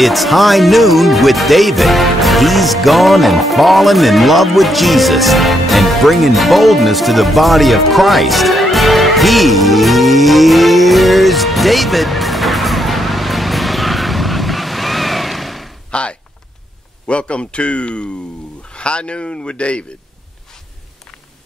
It's High Noon with David. He's gone and fallen in love with Jesus and bringing boldness to the body of Christ. Here's David. Hi. Welcome to High Noon with David.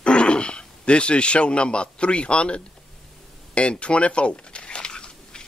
this is show number 324.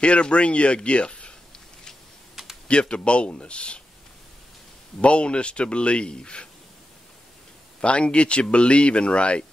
Here to bring you a gift. Gift of boldness. Boldness to believe. If I can get you believing right,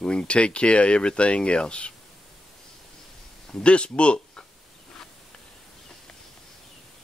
we can take care of everything else. This book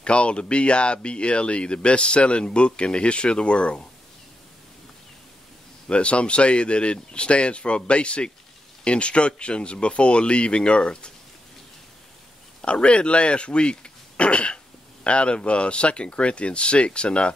called the B-I-B-L-E, the best-selling book in the history of the world. That some say that it stands for basic instructions before leaving Earth. I read last week out of uh, 2 Corinthians 6, and I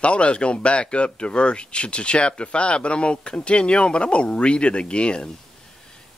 thought I was going to back up to verse to chapter 5, but I'm going to continue on, but I'm going to read it again.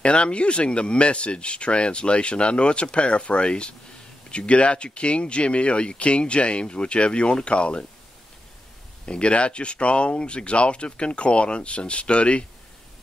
And I'm using the message translation. I know it's a paraphrase, but you get out your King Jimmy or your King James, whichever you want to call it, and get out your Strong's Exhaustive Concordance and study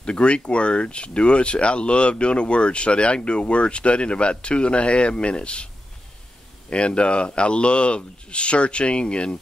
the Greek words. Do it. I love doing a word study. I can do a word study in about two and a half minutes and uh, I love searching and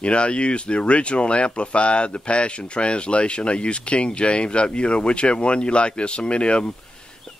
you know I use the original amplified, the Passion translation. I use King James. I, you know whichever one you like. There's so many of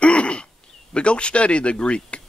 them. but go study the Greek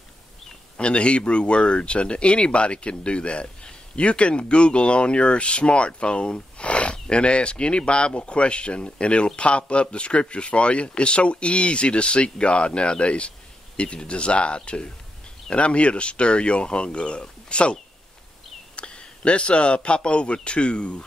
and the Hebrew words, and anybody can do that. You can Google on your smartphone and ask any Bible question, and it'll pop up the scriptures for you. It's so easy to seek God nowadays if you desire to and I'm here to stir your hunger up. So, let's uh, pop over to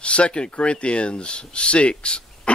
Second Corinthians 6.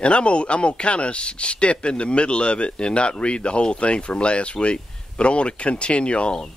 and I'm going I'm to kind of step in the middle of it and not read the whole thing from last week, but I want to continue on.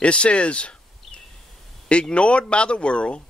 It says, ignored by the world,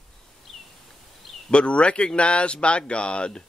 but recognized by God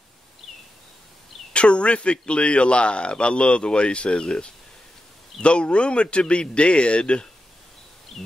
terrifically alive. I love the way he says this. Though rumored to be dead,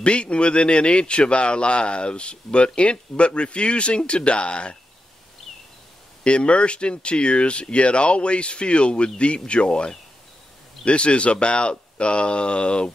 beaten within an inch of our lives, but in, but refusing to die, immersed in tears, yet always filled with deep joy. This is about uh,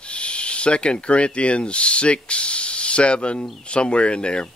Second Corinthians six, seven, somewhere in there.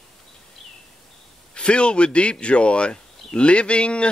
Filled with deep joy living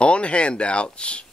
on handouts,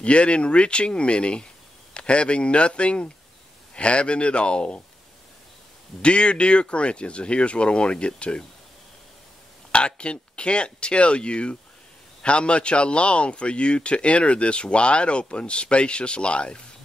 yet enriching many, having nothing, having it all. Dear, dear Corinthians, and here's what I want to get to. I can, can't tell you how much I long for you to enter this wide open, spacious life.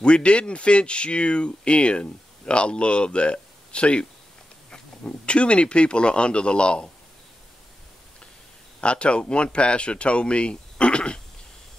We didn't fence you in. I love that. See, too many people are under the law. I told one pastor told me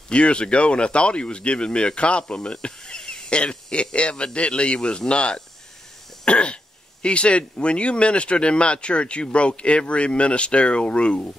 years ago, and I thought he was giving me a compliment, and evidently he was not. he said, "When you ministered in my church, you broke every ministerial rule."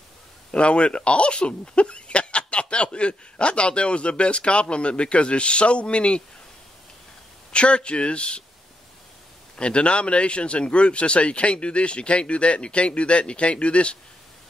And I went, "Awesome!" I, thought that was, I thought that was the best compliment because there's so many churches and denominations and groups that say you can't do this, you can't do that, and you can't do that, and you can't do this.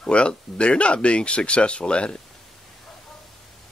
Well, they're not being successful at it.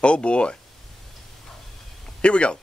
Oh boy. Here we go.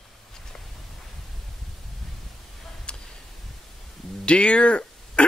Dear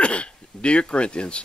dear Corinthians,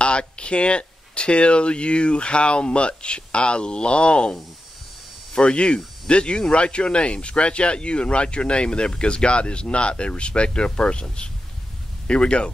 I can't tell you how much I long for you this, you can write your name, scratch out you and write your name in there because God is not a respecter of persons. Here we go.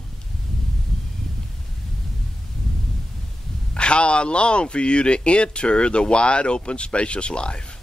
How I long for you to enter the wide open, spacious life.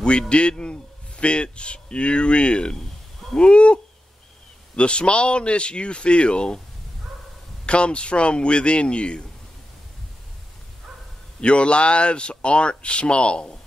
We didn't fence you in. Woo! The smallness you feel comes from within you. Your lives aren't small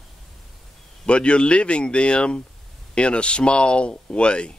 but you're living them in a small way.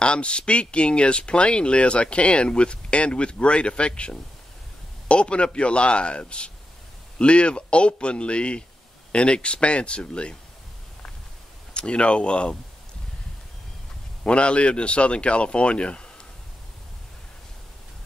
I'm speaking as plainly as I can with and with great affection. Open up your lives. Live openly and expansively. You know, uh, when I lived in Southern California,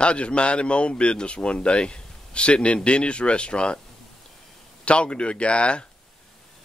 I was just minding my own business one day, sitting in Denny's restaurant, talking to a guy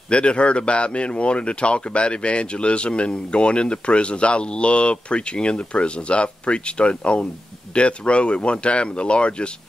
that had heard about me and wanted to talk about evangelism and going into prisons. I love preaching in the prisons. I've preached on death row at one time in the largest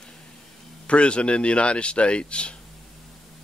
prison in the United States.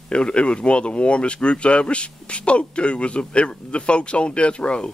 It was, it was one of the warmest groups I ever spoke to. Was the, the folks on death row,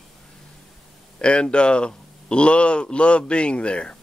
and uh, love love being there.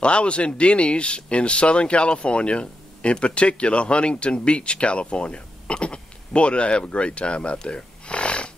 Well, I was in Denny's in Southern California, in particular Huntington Beach, California. Boy, did I have a great time out there.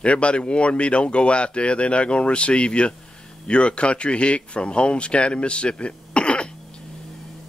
Everybody warned me, don't go out there. They're not going to receive you. You're a country hick from Holmes County, Mississippi.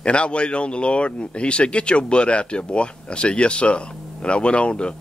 And I waited on the Lord, and He said, Get your butt out there, boy. I said, Yes, sir. And I went on to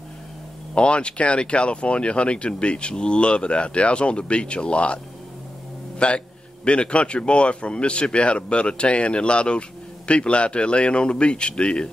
Orange County, California, Huntington Beach. Love it out there. I was on the beach a lot. In fact, being a country boy from Mississippi, I had a better tan than a lot of those people out there laying on the beach did.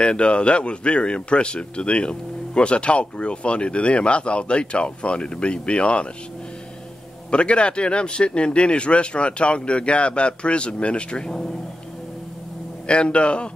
And uh, that was very impressive to them. Of course, I talked real funny to them. I thought they talked funny to me, be honest. But I get out there and I'm sitting in Denny's restaurant talking to a guy about prison ministry. And uh,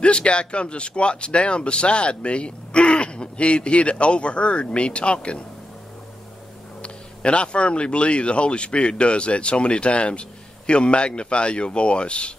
this guy comes and squats down beside me. he he'd overheard me talking. And I firmly believe the Holy Spirit does that so many times. He'll magnify your voice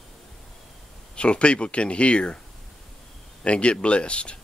so people can hear and get blessed.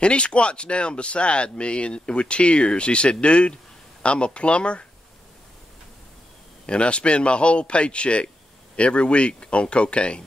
And he squats down beside me and with tears. He said, "Dude, I'm a plumber, and I spend my whole paycheck every week on cocaine."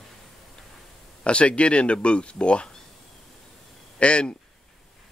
I said, get in the booth, boy. And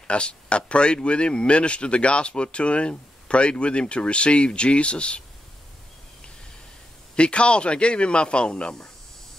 I, I prayed with him, ministered the gospel to him, prayed with him to receive Jesus. He calls, I gave him my phone number.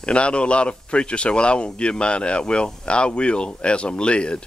And I know a lot of preachers say, well, I won't give mine out. Well, I will as I'm led.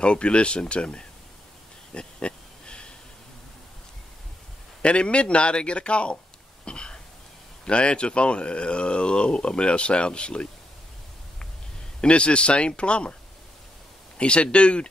Hope you listen to me. and at midnight, I get a call. I answer the phone. Hello. I mean, I was sound asleep. And it's this same plumber. He said, dude,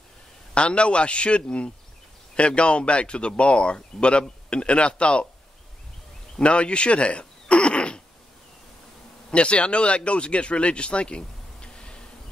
I know I shouldn't have gone back to the bar, but I, and, and I thought, no, you should have. Now, see, I know that goes against religious thinking.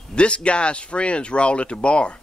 This guy's friends were all at the bar.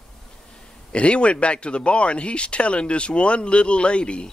And he went back to the bar and he's telling this one little lady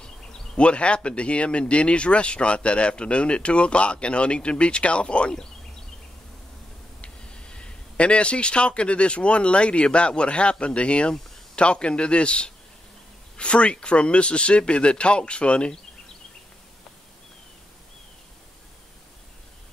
what happened to him in Denny's restaurant that afternoon at 2 o'clock in Huntington Beach, California. And as he's talking to this one lady about what happened to him, talking to this freak from Mississippi that talks funny,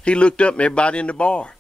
he looked up and everybody in the bar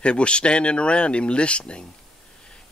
had, was standing around him listening.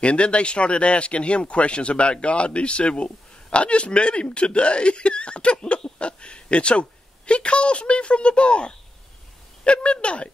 And then they started asking him questions about God, and he said, Well, I just met him today. I don't know. And so he calls me from the bar at midnight.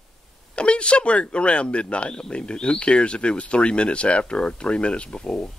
I mean, somewhere around midnight. I mean, who cares if it was three minutes after or three minutes before?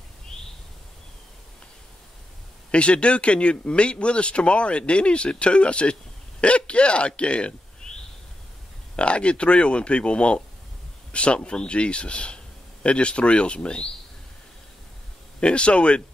He said, Dude, can you meet with us tomorrow at Denny's at 2? I said, Heck yeah, I can. I get thrilled when people want something from Jesus. It just thrills me. And so it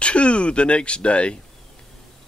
two the next day,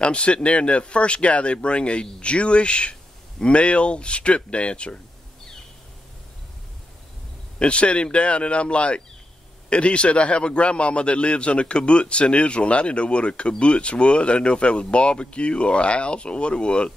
I'm sitting there, and the first guy they bring a Jewish male strip dancer and set him down, and I'm like, and he said, I have a grandmama that lives in a kibbutz in Israel. And I didn't know what a kibbutz was. I didn't know if that was barbecue or a house or what it was.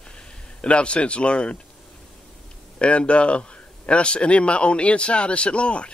And I've since learned. And uh, and I and in my own inside, I said, Lord,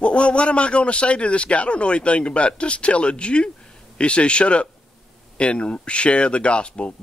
well, what am I going to say to this guy? I don't know anything about. Just tell a Jew. He says, "Shut up and share the gospel."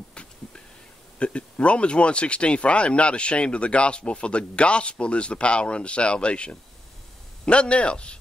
Romans 1:16 For I am not ashamed of the gospel for the gospel is the power unto salvation. Nothing else.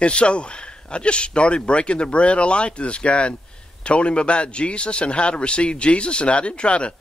And so I just started breaking the bread of life to this guy and told him about Jesus and how to receive Jesus and I didn't try to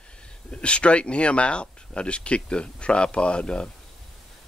straighten him out. I just kicked the tripod up.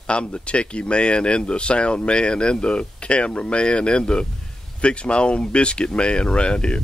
I'm the techie man and the sound man and the camera man and the fix my own biscuit man around here.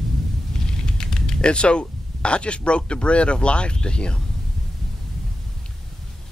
And so I just broke the bread of life to him.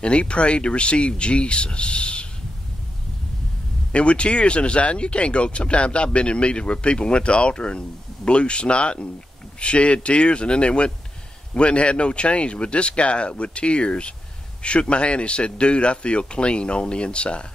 and he prayed to receive Jesus. And with tears in his eyes, and you can't go. Sometimes I've been in meetings where people went to altar and blew snot and shed tears, and then they went went and had no change. But this guy with tears shook my hand and said, "Dude, I feel clean on the inside."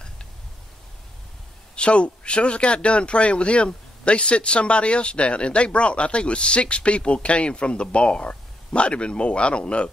So as soon as I got done praying with him, they sit somebody else down, and they brought. I think it was six people came from the bar. Might have been more. I don't know.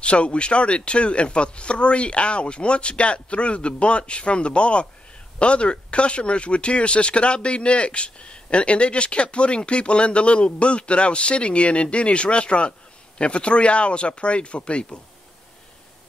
So we started at two, and for three hours, once got through the bunch from the bar, other customers with tears says, "Could I be next?" And and they just kept putting people in the little booth that I was sitting in in Denny's restaurant, and for three hours I prayed for people.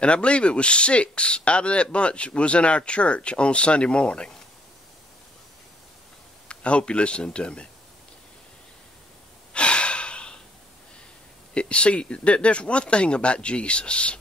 And I believe it was six out of that bunch was in our church on Sunday morning. I hope you're listening to me. See, there's one thing about Jesus.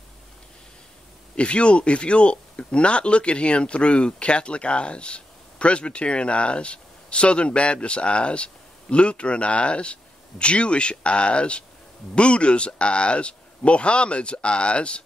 If you'll, if you'll not look at him through Catholic eyes, Presbyterian eyes, Southern Baptist eyes, Lutheran eyes, Jewish eyes, Buddha's eyes, Mohammed's eyes,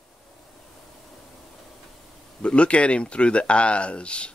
but look at him through the eyes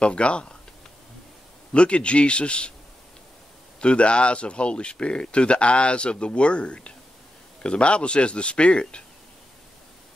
of God. Look at Jesus through the eyes of Holy Spirit, through the eyes of the Word. Because the Bible says the Spirit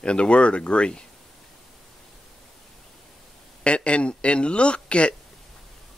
and the Word agree. And, and, and look at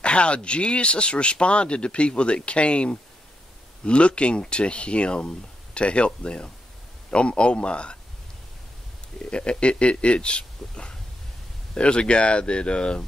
how Jesus responded to people that came looking to Him to help them. Oh, oh my. It, it, it's there's a guy that uh,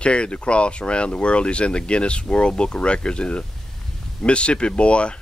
carried the cross around the world. He's in the Guinness World Book of Records. He's a Mississippi boy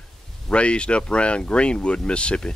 raised up around Greenwood, Mississippi.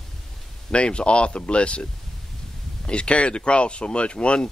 Name's Arthur Blessitt. He's carried the cross so much. One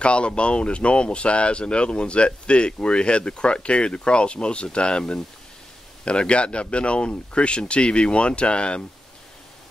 collarbone is normal size, and the other one's that thick where he had the carried the cross most of the time. And and I've gotten I've been on Christian TV one time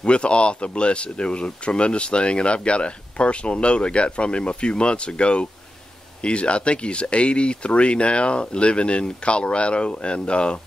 with Arthur Blessitt. It was a tremendous thing, and I've got a personal note I got from him a few months ago. He's I think he's 83 now, living in Colorado, and uh,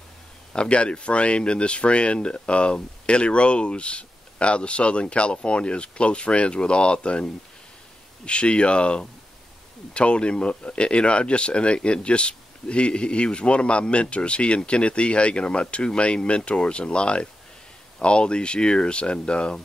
I've got it framed, and this friend, um, Ellie Rose, out of Southern California, is close friends with Arthur, and she uh, told him, uh, you know, I just and it, just he he was one of my mentors. He and Kenneth E. Hagin are my two main mentors in life, all these years, and. Um,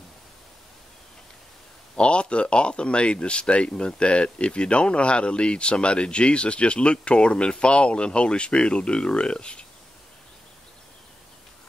Arthur, Arthur made the statement that if you don't know how to lead somebody to Jesus, just look toward them and fall, and Holy Spirit will do the rest.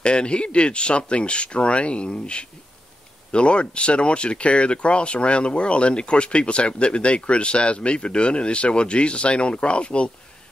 And he did something strange. The Lord said, I want you to carry the cross around the world. And of course, people say, they, they criticize me for doing it. And they say, well, Jesus ain't on the cross. Well,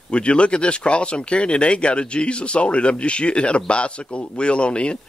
would you look at this cross I'm carrying? It ain't got a Jesus on it. I'm just, it had a bicycle wheel on the end.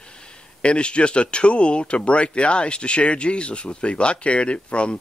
And it's just a tool to break the ice to share Jesus with people. I carried it from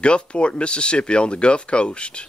Gulfport, Mississippi on the Gulf Coast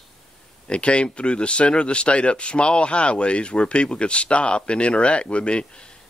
and came through the center of the state up small highways where people could stop and interact with me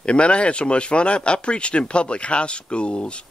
and man, I had so much fun. I, I preached in public high schools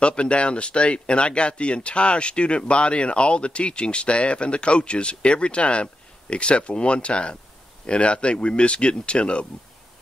up and down the state, and I got the entire student body and all the teaching staff and the coaches every time, except for one time. And I think we missed getting 10 of them,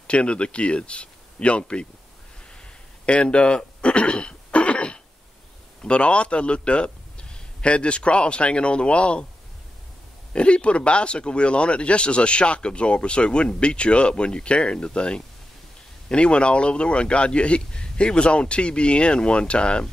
10 of the kids, young people. And, uh, but Arthur looked up, had this cross hanging on the wall, and he put a bicycle wheel on it just as a shock absorber so it wouldn't beat you up when you're carrying the thing and he went all over the world. And God, he he was on TBN one time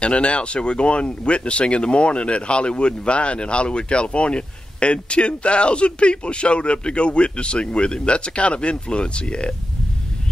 and announced that we're going witnessing in the morning at Hollywood and Vine in Hollywood, California, and ten thousand people showed up to go witnessing with him. That's the kind of influence he had.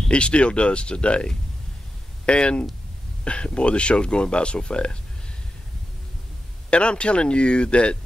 He still does today. And boy, the show's going by so fast. And I'm telling you that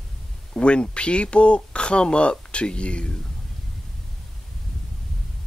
when people come up to you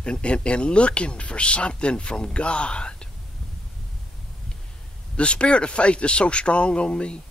and, and, and looking for something from God. The spirit of faith is so strong on me.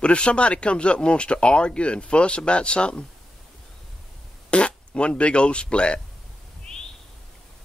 But if somebody comes up and wants to argue and fuss about something, one big old splat.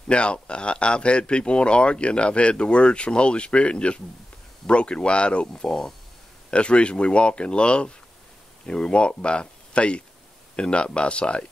Now, I've had people want to argue, and I've had the words from Holy Spirit and just broke it wide open for them. That's the reason we walk in love, and we walk by faith and not by sight.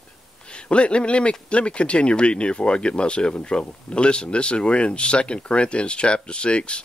Well, let, let, me let me let me continue reading here before I get myself in trouble. Now, listen. This is we're in Second Corinthians chapter six,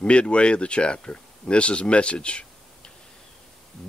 midway of the chapter. This is a message.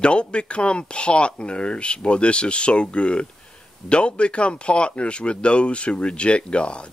Don't become partners. Boy, this is so good. Don't become partners with those who reject God.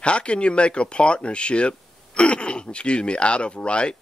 How can you make a partnership, excuse me, out of right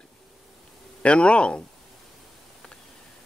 and wrong?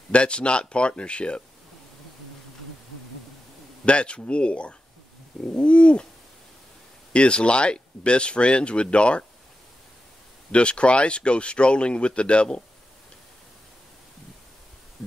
That's not partnership. That's war. Is light best friends with dark? Does Christ go strolling with the devil?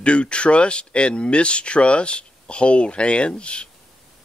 Do trust and mistrust hold hands?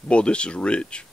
Boy, this is rich.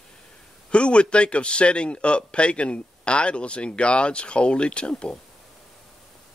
Who would think of setting up pagan idols in God's holy temple?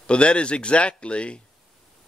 But that is exactly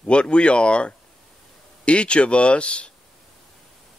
what we are, each of us,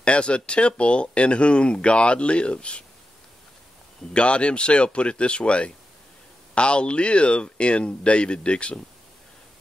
as a temple in whom God lives. God Himself put it this way I'll live in David Dixon,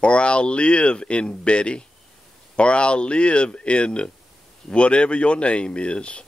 or I'll live in Betty, or I'll live in whatever your name is.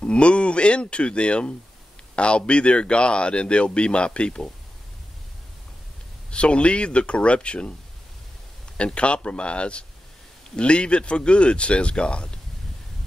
Move into them, I'll be their God, and they'll be my people. So leave the corruption and compromise. Leave it for good, says God.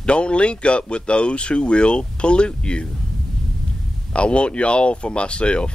Don't link up with those who will pollute you. I want you all for myself.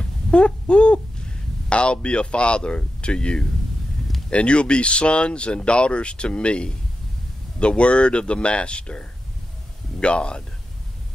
I'll be a father to you, and you'll be sons and daughters to me. The word of the Master, God.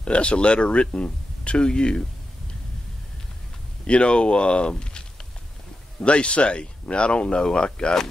And that's a letter written to you. You know, uh, they say, I don't know, I, I,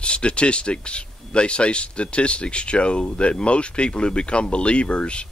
statistics, they say statistics show that most people who become believers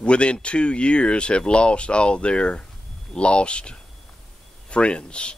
within two years have lost all their lost friends.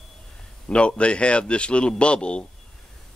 No, they have this little bubble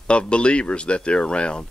of believers that they're around.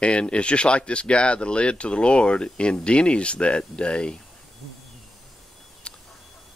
And it's just like this guy that led to the Lord in Denny's that day.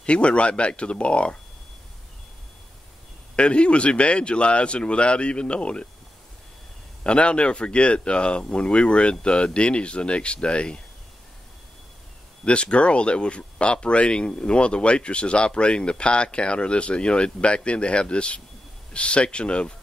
He went right back to the bar. And he was evangelizing without even knowing it. And I'll never forget uh, when we were at uh, Denny's the next day this girl that was operating one of the waitresses operating the pie counter a you know back then they had this section of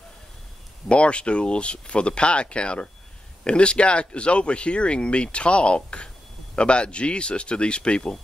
bar stools for the pie counter and this guy is overhearing me talk about Jesus to these people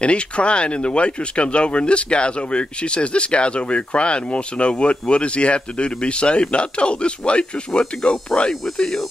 and he's crying and the waitress comes over and this guy's over here she says this guy's over here crying and wants to know what what does he have to do to be saved and I told this waitress what to go pray with him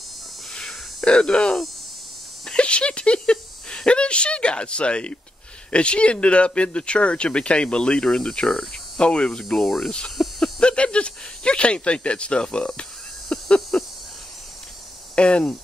and uh she did and then she got saved. And she ended up in the church and became a leader in the church. Oh, it was glorious. that, that just, you can't think that stuff up. and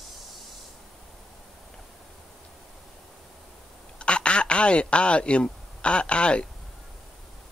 I, I, I, I am, I, I,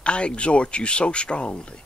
I exhort you so strongly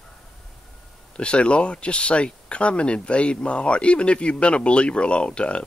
They say, Lord, just say, come and invade my heart. Even if you've been a believer a long time.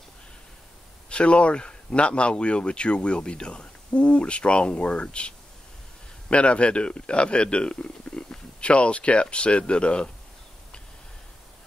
Say, Lord, not my will, but your will be done. Ooh, the strong words. Man, I've had to, I've had to, Charles Capps said that, uh,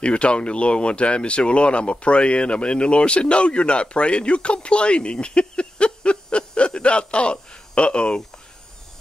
he was talking to the Lord one time. He said, well, Lord, I'm a praying. And the Lord said, no, you're not praying. You're complaining. and I thought, uh-oh.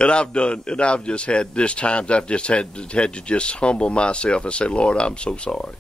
And I've done, and I've just had, this times I've just had, had to just humble myself and say, Lord, I'm so sorry.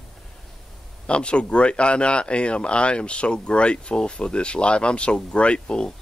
I'm so great, and I am. I am so grateful for this life. I'm so grateful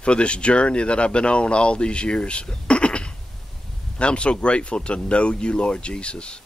for this journey that I've been on all these years. I'm so grateful to know you, Lord Jesus.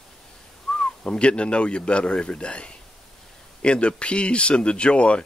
I'm getting to know you better every day. And the peace and the joy,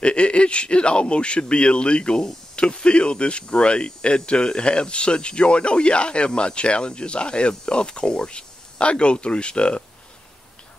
it, it, it almost should be illegal to feel this great and to have such joy. Oh, yeah, I have my challenges. I have, of course. I go through stuff.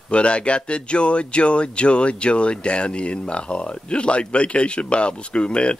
But I got the joy, joy, joy, joy down in my heart. Just like Vacation Bible School, man.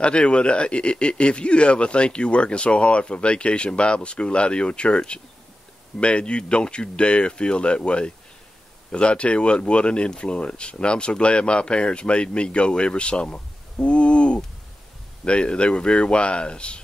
I tell you what, if you ever think you're working so hard for Vacation Bible School out of your church, man, you don't you dare feel that way. Because I tell you what, what an influence. And I'm so glad my parents made me go every summer. Woo! They they were very wise.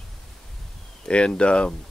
And um,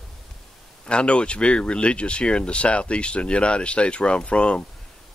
I know it's very religious here in the southeastern United States where I'm from,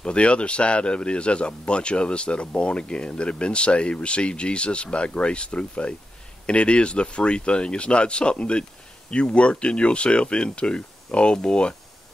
but the other side of it is there's a bunch of us that are born again, that have been saved, received Jesus by grace through faith. And it is the free thing. It's not something that you working yourself into. Oh boy.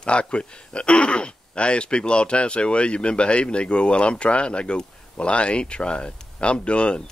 I quit. I ask people all the time, say, well, you've been behaving. They go, well, I'm trying. I go, well, I ain't trying. I'm done.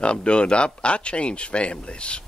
I'm done. I, I changed families.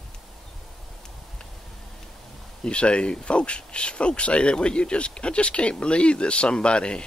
You say, folks, folks say that. Well, you just, I just can't believe that somebody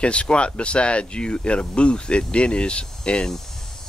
can squat beside you in a booth at Denny's and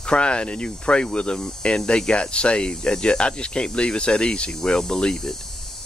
crying, and you can pray with them, and they got saved. I just, I just can't believe it's that easy. Well, believe it,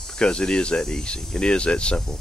because it is that easy. It is that simple.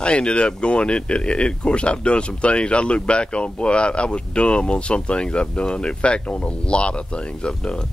I ended up going. It, it, it, of course, I've done some things. I look back on, boy, I, I was dumb on some things I've done. In fact, on a lot of things I've done.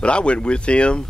But I went with him.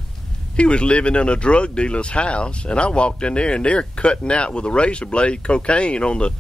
He was living in a drug dealer's house, and I walked in there, and they're cutting out with a razor blade cocaine on the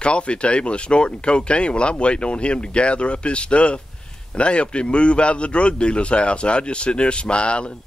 coffee table and snorting cocaine. Well, I'm waiting on him to gather up his stuff, and I helped him move out of the drug dealer's house. And I just sitting there smiling,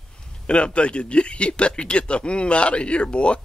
and I'm thinking, you better get the mm out of here, boy.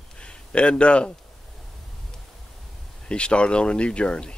and uh, he started on a new journey.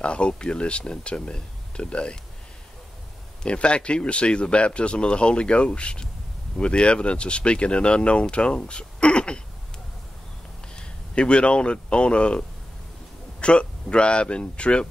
I hope you're listening to me today. In fact, he received the baptism of the Holy Ghost with the evidence of speaking in unknown tongues. he went on a on a truck driving trip,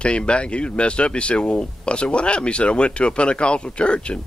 came back. He was messed up. He said, "Well," I said, "What happened?" He said, "I went to a Pentecostal church and."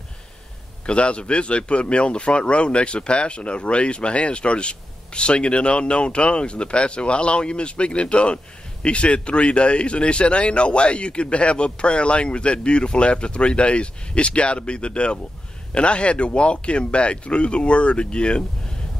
Because I was a visitor, they put me on the front row next to the pastor, and I raised my hand, started singing in unknown tongues. And the pastor said, Well, how long you been speaking in tongues? He said, Three days. And he said, Ain't no way you could have a prayer language that beautiful after three days. It's got to be the devil. And I had to walk him back through the word again.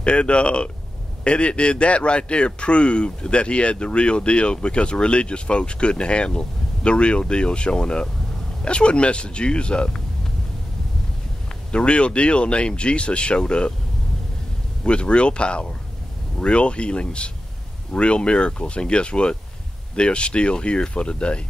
And, uh, and it, it, that right there proved that he had the real deal because the religious folks couldn't handle the real deal showing up. That's what messed the Jews up. The real deal named Jesus showed up with real power real healings, real miracles. And guess what? They are still here for today.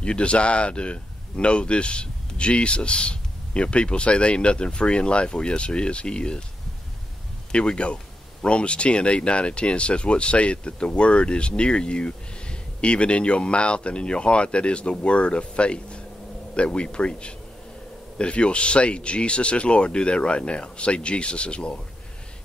You desire to know this Jesus. You know, people say there ain't nothing free in life. Oh, yes, there is. He is. Here we go. Romans 10, 8, 9, and 10 says, What saith that the word is near you, even in your mouth and in your heart? That is the word of faith that we preach. That if you'll say Jesus is Lord, do that right now. Say Jesus is Lord.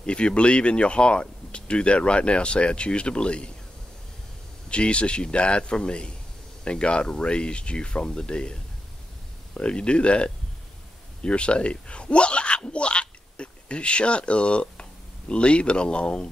If you believe in your heart, do that right now. Say, I choose to believe. Jesus, you died for me, and God raised you from the dead. Well, if you do that, you're saved. Well, I, shut up. Leave it alone.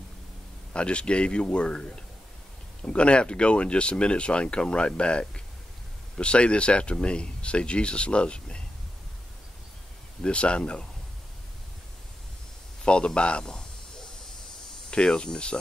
I just gave you word. I'm going to have to go in just a minute so I can come right back. But say this after me. Say, Jesus loves me. This I know. For the Bible tells me so.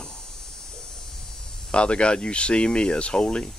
Father God, you see me as holy,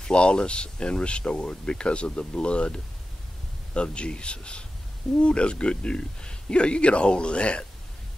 flawless, and restored because of the blood of Jesus. Ooh, that's good news. You know, you get a hold of that.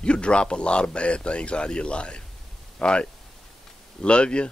You'll drop a lot of bad things out of your life. All right. Love you.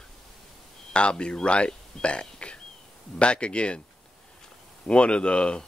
I'll be right back. Back again. One of the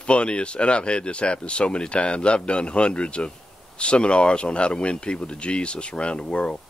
funniest, and I've had this happen so many times. I've done hundreds of seminars on how to win people to Jesus around the world.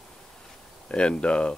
And uh,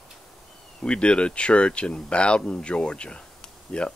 we did a church in Bowdon, Georgia. Yep.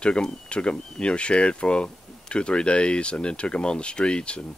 Took them, took them, you know, shared for two or three days, and then took them on the streets, and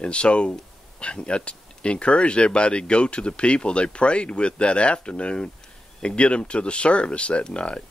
and so I encouraged everybody to go to the people they prayed with that afternoon, and get them to the service that night.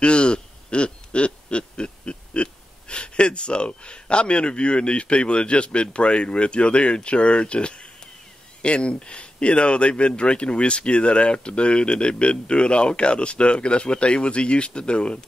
and so I'm interviewing these people that have just been prayed with. You know, they're in church and, and you know, they've been drinking whiskey that afternoon and they've been doing all kind of stuff because that's what they was used to doing.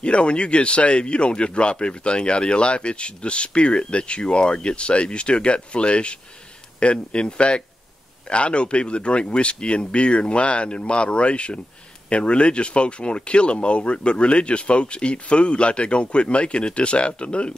You know, when you get saved, you don't just drop everything out of your life. It's the spirit that you are gets saved. You still got flesh. And in fact, I know people that drink whiskey and beer and wine in moderation and religious folks want to kill them over it, but religious folks eat food like they're going to quit making it this afternoon.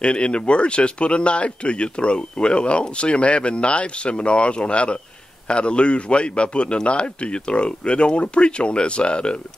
And, and the word says, put a knife to your throat. Well, I don't see them having knife seminars on how to how to lose weight by putting a knife to your throat. They don't want to preach on that side of it.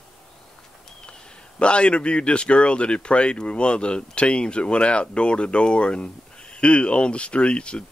But I interviewed this girl that had prayed with one of the teams that went out door to door and on the streets. And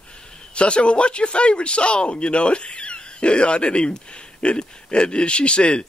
so I said, "Well, what's your favorite song?" You know, I didn't even. And, and she said,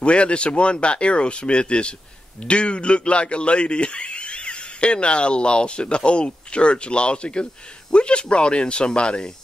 well, it's the one by Aerosmith. This dude looked like a lady, and I lost it. The whole church lost it because we just brought in somebody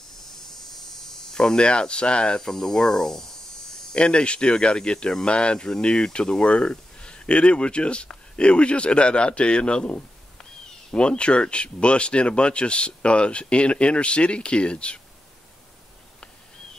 from the outside, from the world. And they still got to get their minds renewed to the Word. And it was just, it was just, and I, will tell you another one. One church bust in a bunch of uh, in, inner city kids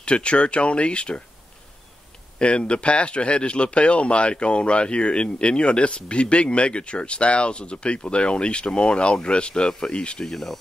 to church on Easter and the pastor had his lapel mic on right here, and, you know this big mega church, thousands of people there on Easter morning, all dressed up for Easter, you know.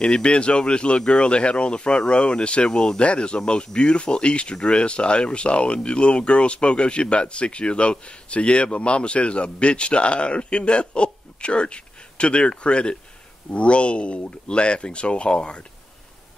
And he bends over this little girl they had her on the front row, and they said, "Well, that is the most beautiful Easter dress I ever saw." And the little girl spoke up. She's about six years old. Said, "Yeah, but Mama said it's a bitch to iron." And that whole church, to their credit, rolled laughing so hard.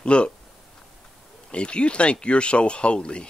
Look, if you think you're so holy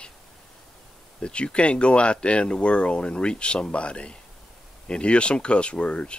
that you can't go out there in the world and reach somebody and hear some cuss words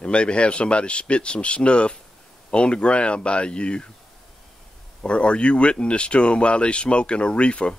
and maybe have somebody spit some snuff on the ground by you or, or you witness to them while they smoking a reefer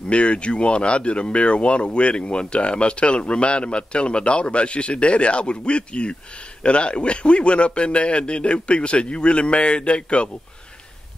married you one? I did a marijuana wedding one time. I was telling, reminding my, telling my daughter about it. She said, Daddy, I was with you. And I, we went up in there and then people said, you really married that couple.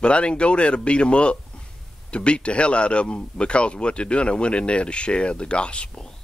But I didn't go there to beat them up to beat the hell out of them because of what they're doing. I went in there to share the gospel.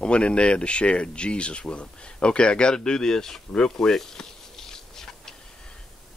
I went in there to share Jesus with them. Okay, I got to do this real quick.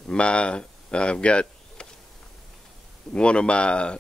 My, I've got one of my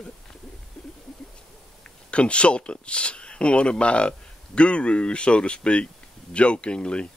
consultants, one of my gurus, so to speak, jokingly.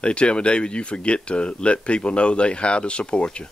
They tell me, David, you forget to let people know they how to support you.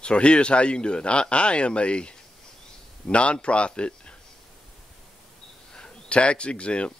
So here's how you can do it. I, I am a nonprofit, tax exempt,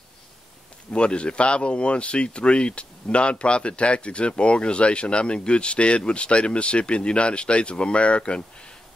what is it, 501c3 nonprofit tax exempt organization. I'm in good stead with the state of Mississippi and the United States of America. And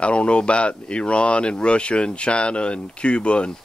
I don't know about Iran and Russia and China and Cuba. And,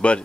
but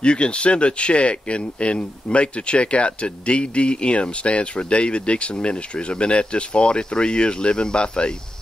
you can send a check and, and make the check out to DDM, stands for David Dixon Ministries. I've been at this 43 years living by faith.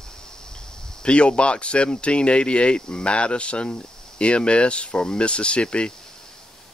P.O. Box 1788, Madison, MS for Mississippi,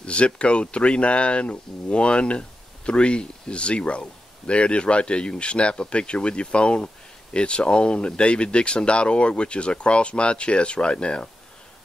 zip code 39130. There it is right there. You can snap a picture with your phone. It's on daviddixon.org, which is across my chest right now.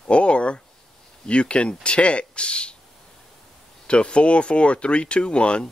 Or you can text to 44321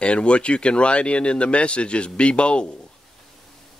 and what you can write in in the message is be bold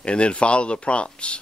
and then follow the prompts,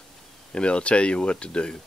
and it'll tell you what to do.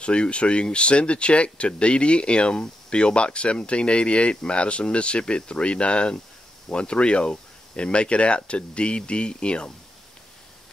So you so you can send the check to DDM PO Box 1788, Madison, Mississippi 39130, and make it out to DDM.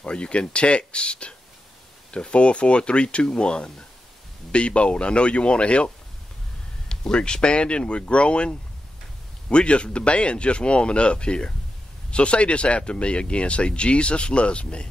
Or you can text to 44321. Be bold. I know you want to help. We're expanding. We're growing. We just the band's just warming up here. So say this after me again. Say Jesus loves me.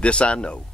This I know.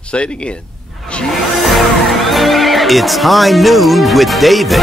Say it again. It's high noon with David.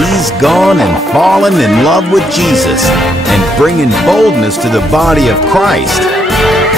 He's gone and fallen in love with Jesus and bringing boldness to the body of Christ.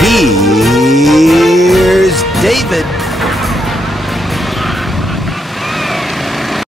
Here's David.